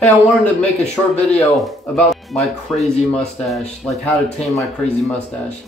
Hey, I wanted to make a short video about my crazy mustache, like how to tame my crazy mustache.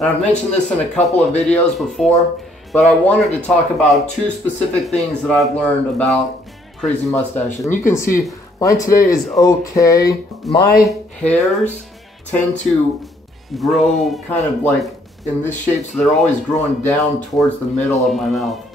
And I've mentioned this in a couple of videos before, but I wanted to talk about two specific things that I've learned about crazy mustaches. And you can see mine today is okay. My hairs tend to grow kind of like in this shape, so they're always growing down towards the middle of my mouth.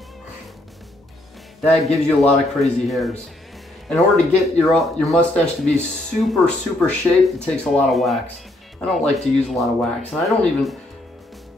That gives you a lot of crazy hairs. In order to get your, your mustache to be super, super shaped, it takes a lot of wax. I don't like to use a lot of wax. And I don't even,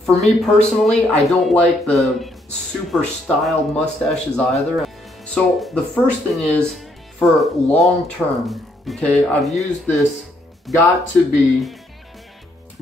for me personally, I don't like the super styled mustaches either. So the first thing is for long term, okay, I've used this got to be,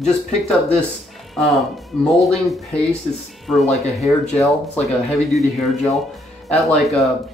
just picked up this um, molding paste. It's for like a hair gel. It's like a heavy duty hair gel at like a,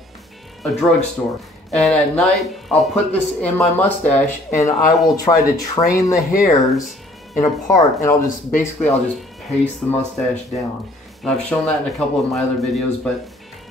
a drugstore. And at night, I'll put this in my mustache and I will try to train the hairs in a part and I'll just, basically I'll just paste the mustache down. And I've shown that in a couple of my other videos, but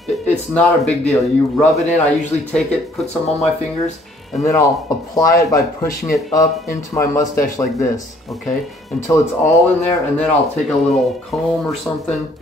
it's not a big deal. You rub it in, I usually take it, put some on my fingers, and then I'll apply it by pushing it up into my mustache like this, okay? Until it's all in there, and then I'll take a little comb or something.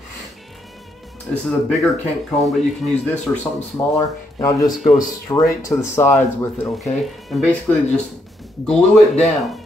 This is a bigger Kent comb, but you can use this or something smaller, and I'll just go straight to the sides with it, okay? And basically just glue it down.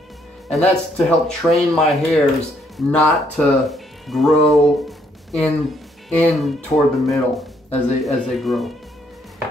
And that's to help train my hairs not to grow in, in toward the middle as they, as they grow.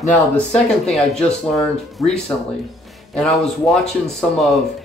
Now, the second thing I just learned recently, and I was watching some of,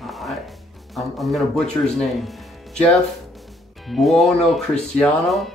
I, I'm, I'm to butcher his name, Jeff Buono Cristiano.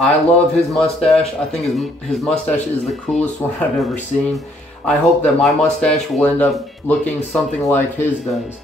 I love his mustache. I think his, his mustache is the coolest one I've ever seen. I hope that my mustache will end up looking something like his does.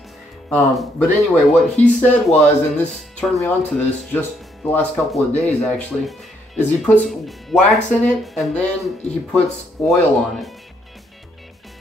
Um, but anyway, what he said was, and this turned me on to this just the last couple of days actually, is he puts wax in it and then he puts oil on it.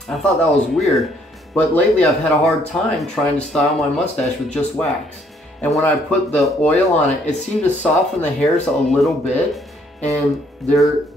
I thought that was weird, but lately I've had a hard time trying to style my mustache with just wax. And when I put the oil on it, it seemed to soften the hairs a little bit and they're,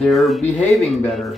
they're behaving better.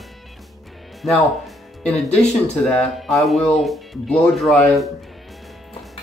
Now, in addition to that, I will blow dry it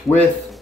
with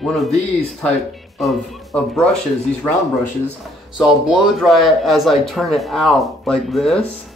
one of these type of, of brushes, these round brushes, so I'll blow dry it as I turn it out like this.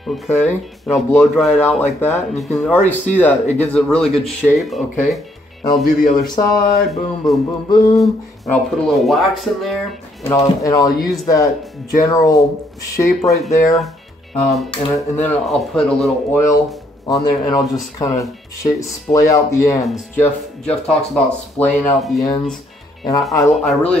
Okay, and I'll blow dry it out like that. And you can already see that it gives it really good shape, okay? And I'll do the other side, boom, boom, boom, boom. And I'll put a little wax in there and I'll, and I'll use that general shape right there. Um, and, and then I'll put a little oil on there and I'll just kind of splay out the ends. Jeff, Jeff talks about splaying out the ends. And I, I, I really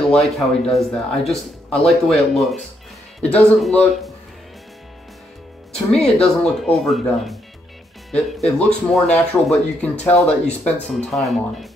like how he does that. I just, I like the way it looks. It doesn't look, to me it doesn't look overdone. It, it looks more natural, but you can tell that you spent some time on it.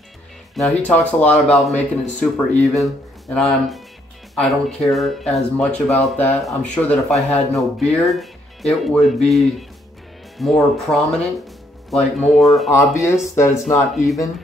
Now he talks a lot about making it super even, and I'm, I don't care as much about that. I'm sure that if I had no beard, it would be more prominent, like more obvious that it's not even.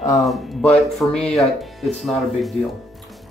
Um, but for me, I, it's not a big deal.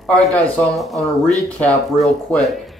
All right, guys, so I'm, I'm gonna recap real quick.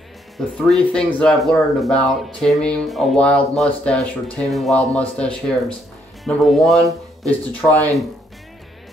The three things that I've learned about taming a wild mustache or taming wild mustache hairs. Number one is to try and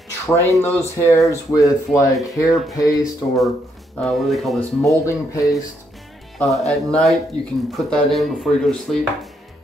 train those hairs with like hair paste or uh, what do they call this, molding paste. Uh, at night, you can put that in before you go to sleep.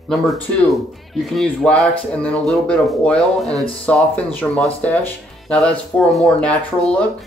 Number two, you can use wax and then a little bit of oil and it softens your mustache. Now that's for a more natural look,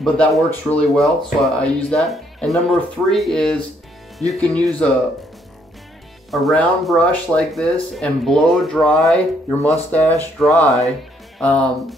but that works really well, so I, I use that. And number three is you can use a, a round brush like this and blow dry your mustache dry um,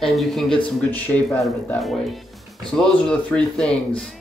and you can get some good shape out of it that way. So those are the three things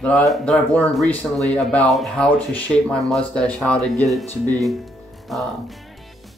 that, I, that I've learned recently about how to shape my mustache, how to get it to be uh,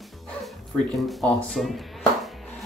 freaking awesome.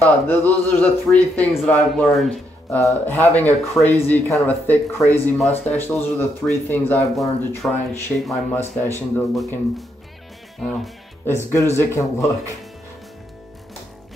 Uh, those are the three things that I've learned. Uh, having a crazy, kind of a thick, crazy mustache, those are the three things I've learned to try and shape my mustache into looking as good as it can look.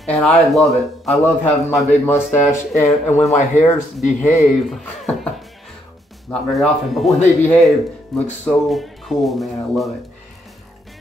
And I love it. I love having my big mustache and, and when my hairs behave, not very often, but when they behave, looks so cool, man. I love it.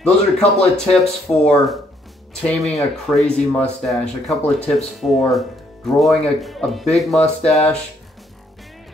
those are a couple of tips for taming a crazy mustache, a couple of tips for growing a, a big mustache,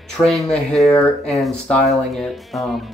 training the hair, and styling it um,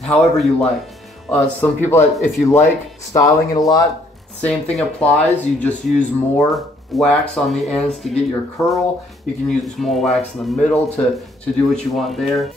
however you like. Uh, some people, if you like styling it a lot, same thing applies. You just use more wax on the ends to get your curl. You can use more wax in the middle to, to do what you want there.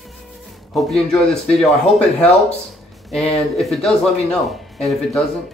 Hope you enjoy this video. I hope it helps. And if it does, let me know. And if it doesn't,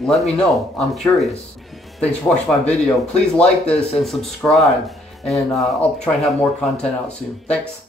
let me know. I'm curious. Thanks for watching my video. Please like this and subscribe. And uh, I'll try and have more content out soon. Thanks.